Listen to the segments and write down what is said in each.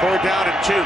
Third down and two.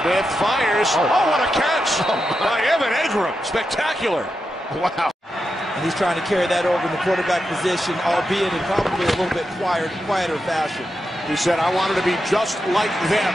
Smith fires. Oh, oh what a catch oh, by Evan Engram. Spectacular. Wow. And he's trying to carry that over in the quarterback position, albeit in probably a little bit quieter, quieter fashion. He said, I wanted to be just like them.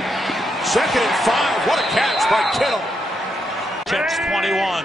Second and five. What a catch by Kittle. Jets 21.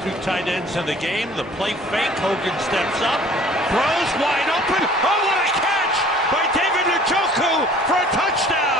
Two tight ends in the game. The play fake. Hogan steps up. Throws wide open. Oh, what a catch by David Njoku for a touchdown.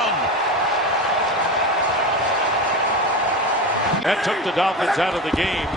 That took the Dolphins out of the game.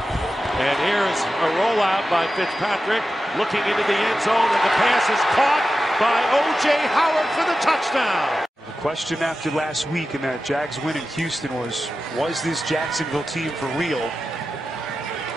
And here's a rollout by Fitzpatrick looking into the end zone, and the pass is caught by O.J. Howard for the touchdown. The question after last week in that Jags win in Houston was, was this Jacksonville team for real?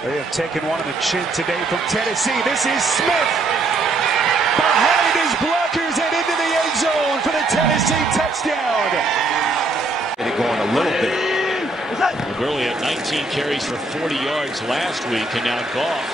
They have taken one on the chin today from Tennessee. This is Smith Gurley at 19 carries for 40 yards last week, and now Goff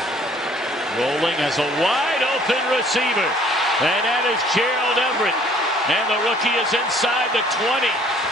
rolling as a wide open receiver. And that is Gerald Everett. And the rookie is inside the 20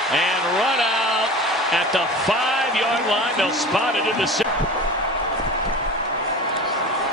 and run out at the five-yard line. They'll spot it in the six.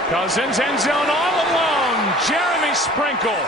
Cousins end zone all alone. Jeremy Sprinkle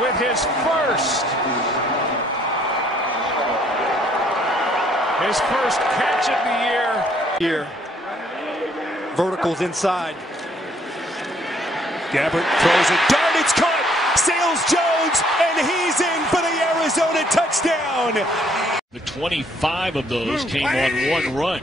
with his first his first catch. Here, verticals inside. Gabbert throws a dart. It's caught. Seals-Jones, and he's in for the Arizona touchdown. The 25 of those came on one run.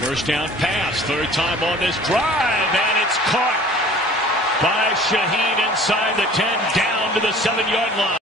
First down pass, third time on this drive, and it's caught by Shaheen inside the 10, down to the seven-yard line.